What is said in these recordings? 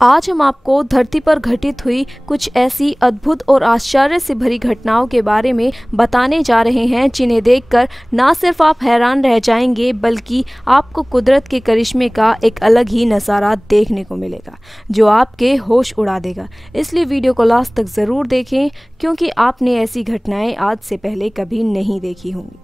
आज हम आपको धरती पर घटित हुई कुछ ऐसी अद्भुत और आश्चर्य से भरी घटनाओं के बारे में बताने जा रहे हैं, जिन्हें देखकर ना सिर्फ़ आप हैरान रह जाएँगे, बल्कि आपको कुदरत के करिश्मे का एक अलग ही नज़ारा देखने को मिलेगा, जो आपके होश उड़ा देगा। इसलिए वीडियो को लास्ट तक ज़रूर देखें, क्योंकि आपने ऐसी घटनाएँ आज से पहले कभी नहीं देखी होंगी।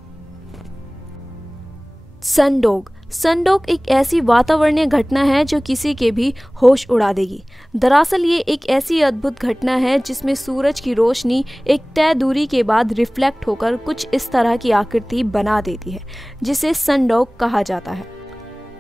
सनडोग सनडोग एक ऐसी वातावरणीय घटना है जो किसी के भी होश उड़ा देगी। दरअसल ये एक ऐसी अद्भुत घटना है जिसमें सूरज की रोशनी एक तय दूरी के बाद रिफ्लेक्ट होकर कुछ इस तरह की आकृति बना देती है, जिसे सनडोग कहा जाता है।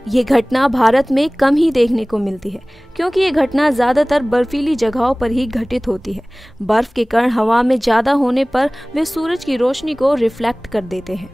ये घटना भारत में कम ही देखने को मिलती है, क्योंकि ये घटना ज़्यादातर बर्फीली जगहों पर ही घटित होती है। बर्फ़ के कण हवा में ज़्यादा होने पर वे सूरज की रोशनी को रिफ्लेक्ट कर देते हैं।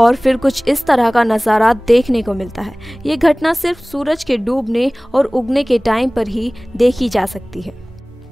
और फिर कुछ इस तरह का नज़ारा देखने को मिलता है। ये घटना सिर्फ़ सूरज के डूबने और उगने के टाइम पर ही देखी जा सकती है।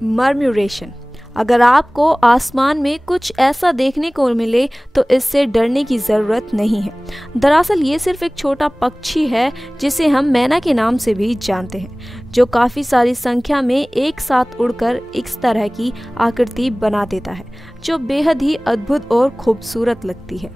मर्म्यूरेशन अगर आपको आसमान में कुछ ऐसा देखने को मिले तो इससे डरने की ज़रूरत नहीं है। दरअसल ये सिर्फ़ एक छोटा पक्षी है, जिसे हम मैना के नाम से भी जानते हैं, जो काफ़ी सारी संख्या में एक साथ उड़कर इस तरह की आकृति बना देता है, जो बेहद ही अद्भुत और खूबसूरत लगती है।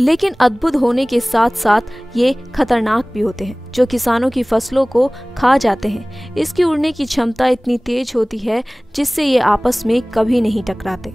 लेकिन अद्भुत होने के साथ साथ ये खतरनाक भी होते हैं, जो किसानों की फ़सलों को खा जाते हैं। इसकी उड़ने की क्षमता इतनी तेज होती है, जिससे ये आपस में कभी नहीं टकराते।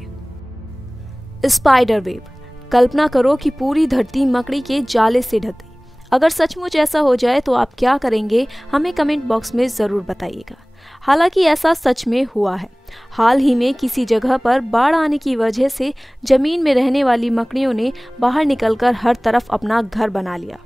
स्पाइडर वेब कल्पना करो कि पूरी धरती मकड़ी के जाले से ढक। गई अगर सचमुच ऐसा हो जाए तो आप क्या करेंगे, हमें कमेंट बॉक्स में ज़रूर बताइएगा। हालाँकि ऐसा सच में हुआ है। हाल ही में किसी जगह पर बाढ़ आने की वजह से ज़मीन में रहने वाली मकड़ियों ने बाहर निकलकर हर तरफ़ अपना घर बना लिया,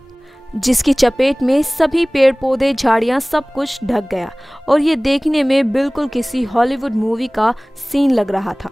जिसकी चपेट में सभी पेड़ पौधे झाड़ियाँ सब कुछ ढक गया और ये देखने में बिल्कुल किसी हॉलीवुड मूवी का सीन लग रहा था।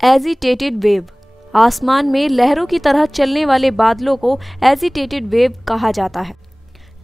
एजिटेटेड वेव आसमान में लहरों की तरह चलने वाले बादलों को एजिटेटेड वेव कहा जाता है।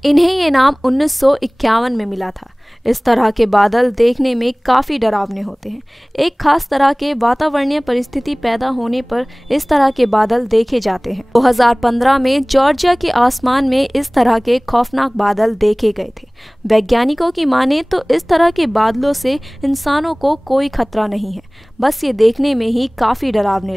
इन्हें ये नाम उन्नीस सौ इक्यावन में मिला था। इस तरह के बादल देखने में काफ़ी डरावने होते हैं। एक खास तरह के वातावरणीय परिस्थिति पैदा होने पर इस तरह के बादल देखे जाते हैं। 2015 में जॉर्जिया के आसमान में इस तरह के खौफनाक बादल देखे गए थे। वैज्ञानिकों की माने तो इस तरह के बादलों से इंसानों को कोई खतरा नहीं है। बस ये देखने में ही काफ़ी डरावने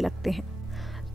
लगते हैं।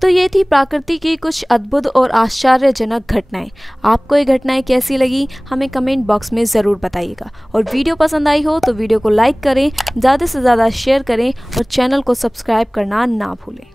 तो ये थी प्रकृति की कुछ अद्भुत और आश्चर्यजनक घटनाएँ। आपको ये घटनाएँ कैसी लगी, हमें कमेंट बॉक्स में ज़रूर बताइएगा। और वीडियो पसंद आई हो तो वीडियो को लाइक करें, ज़्यादा से ज़्यादा शेयर करें और चैनल को सब्सक्राइब करना ना भूलें।